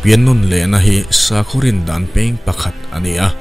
pianon le na hi sakhurin dan peng pakhat ania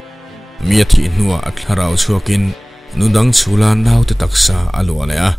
mia thi nuwa atlarau chuakin nudang chula nau te taksa alwa le a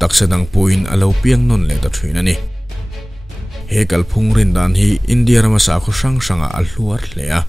taksa dang puin alo piang non le ta thrin ani he kalphung rin dan hi india rama sa khu sang sanga alhuar le a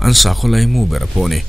an sa khu lai mu ber po ni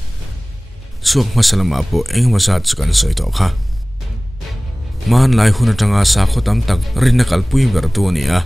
chuak masalama po eng masa chukan soi to kha man lai hun atanga sa khu tam tak rin na kalpui ber tu ni a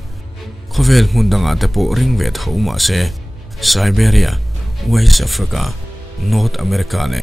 khovel mun danga te po ring ve tho ma se. Siberia, west africa, north america ne.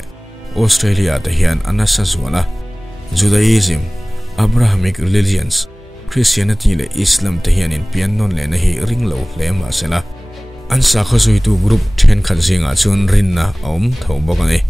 Australia te hian anasa zuala judaism, abrahamic religions, christianity le islam te hian in pian non le na hi ring lo le ma se la. An sa có số tu group then khan singa chun rin na om tho bok ani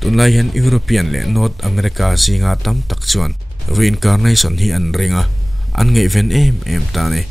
tunlai hian european le north america singa tam tak chuan. Reincarnation hi an ringa an ngei ven em em ta ne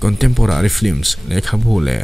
contemporary films le khabu le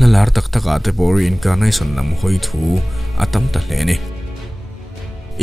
lalar tak tak ate po reincarnation lam hoi thu atam ta le ni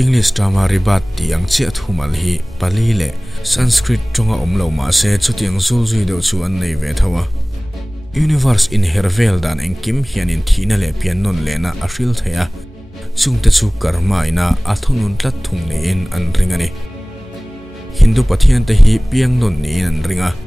english drama ribat tiang chia thumal hi pali le sanskrit tonga omlo ma se chutiang zul zui do chu an nei ve thawa à. universe in hervel dan engkim hian in thina le pian non le na ashil thaya à. chung te chu karma ina athunun tlat thung ne in an ringani hindu pathian te hi piang non ni an ringa.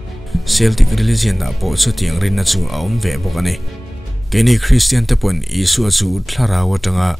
Celtic religion na po chu tiang rin na chu aum ve bok ani keni Christian te pon Isu chu thlara wa tanga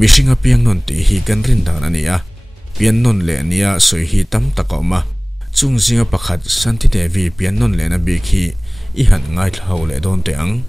mishinga piang non ti hi kan rin dan ani a pian non le ania soi hi tam takoma chung zinga pakhat santi devi pian non le na bi khi i han ngai thau le don te ang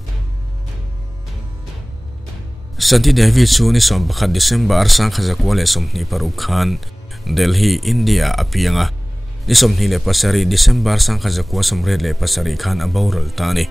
santi devi chu ni som pakhat december sang khaza ko le som ni paru khan delhi india apianga nisom ni le pasari december sang kha zakwa somre le pasari khan aboral tani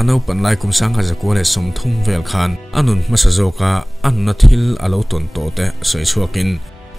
ano panlai kum sang kha le som thum vel khan. Anun masazoka an na thil alo ton to te soi chuakin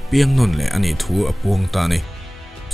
piang non le ani thu apuang tani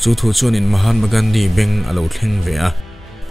chu thu chuan in mahan magandi beng alo thleng ve a.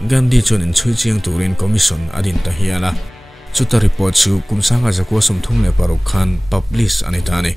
Gandhi chuan in chui chiang turin commission adin ta hiala chuta report chu kum sang kha som thum le paruk khan publish ani tani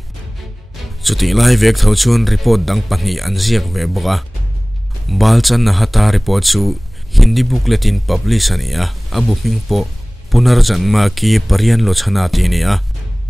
chuti lai vek tho chun report dang pahni an ziak ve boka balchan na hata report chu hindi bookletin publish ania abu ming po punarjanma ki parian lo chana ti nia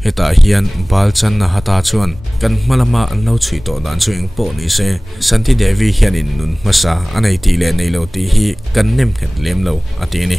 heta hian balchan na hata chuan kan malama an lo chui to dan chu ing po ni se. Santi devi hian in nun masa. Anei ti le nei lo ti hi kan nem khet lem lo ati ni.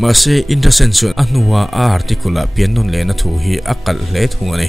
Ma se interesting chu anuwa a articula pian non le na thu hi akal le thungani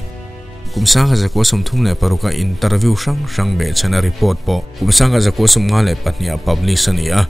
kumsang kaza ko som thum le paruka interview sang sang be chana report po kumsang kaza ko som nga le patnia publish ania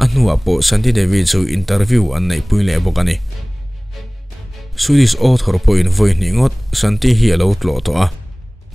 anua po santi devi chu interview an nei pui le bokani Swedish author po in voi ni ngot santi hi alo tlo to a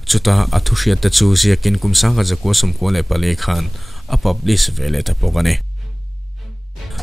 chuta athushia te chu zia kin kumsang kaza ko som ko le pale khan a publish vele ta pokani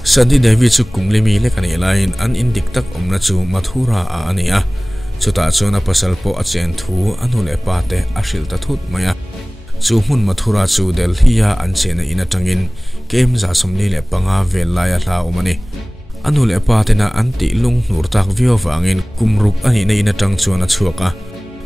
santi devi chu kumlimi le kani line an indik tak omna chu mathura a ania chuta chuna pasal po a chen thu anu le pa te a hril ta thut maya chu hun mathura chu del hiya an chena ina tangin. Kem za somni le panga vel laia hla umani anu le pa te na anti lung nur tak vio wangin kumrup ani na tang tang chuana chuaka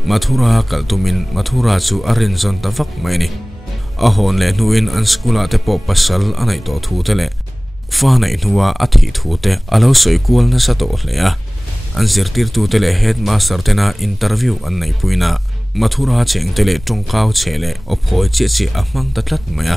mathura kaltumin mathura chu arin zon ta vak mai ni. A hon le nuin an skula te po pasal anai to thu te le. Fa nei nuwa a thi thu te alo soi kual na sa to le a an zirtir tu tele headmaster tena interview an nei puina mathura cheng tele tongkau chele ophoi che che amang tatlat maya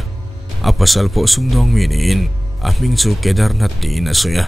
apasal po sumdong mi niin aming chu kedarnath ti na soya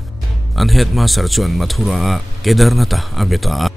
an headmaster chuan mathura kedarnata abeta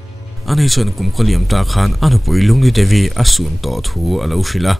ani chuan kumkholiam ta khan anu puilung ni devi asun to thu alo hrila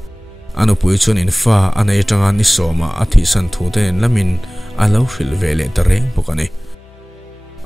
anu pui chuan in fa anei tanga ni soma athi san thu ten lamin alo hril vele tareng pokani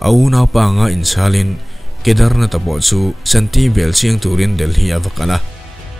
au na pa nga in salin kedarna ta bo chu santi bel chiang turin delhi avakala.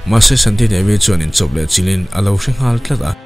Mase santi devi chuan in chople chilin alo hringal tlata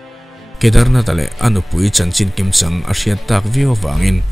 kedarna tale anu pui chanchin kim chang a hriat tak vio wangin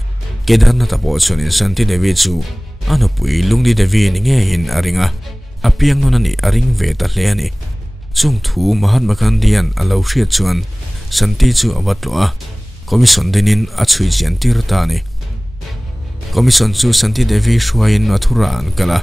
kedarna ta bo chuan in santi devi chu anu pui lungdi devi ni nge in aringa. Apiang non ani aring ve ta hle ani. Chung thu mahatma gandhian alo hriat chuan santi chu awat lo a commission dinin a chui chian tir ta ni commission chu santi devi shwain mathura an kala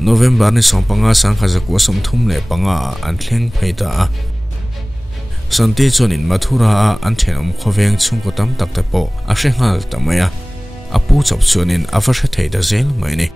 november ni songpanga sang khaza ko som thum le panga an thleng phaita a santi chunin mathura a an then om khoveng chung ko tam tak te po a hrengal tamaya apu chop chuanin avasha thei da zel mai ni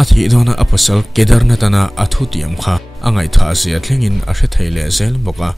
a thi dona apasal kedarnatana athutiam kha angai tha sia thlengin a hre thei le zel boka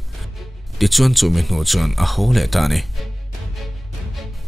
ti chuan chu mi hnu chuan a ho le ta ni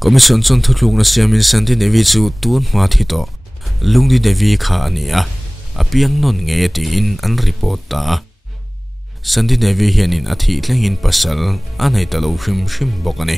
commission chon thulung na siamin santi devi chu tuan hma thi to lungdi devi kha ania apiang non nge ti in an report ta santi devi hianin a thi thlengin pasal anai talo hrim hrim bokani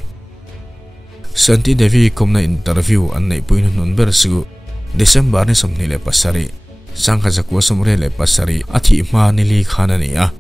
santi devi komna interview an nei puin nun ber su december ni somni le pasari sangkha zakwa somre le pasari athi ma ni li khana ni a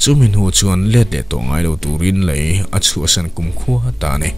chumin hu chuan le de to ngai lo turin le a chu san kum khu ta ne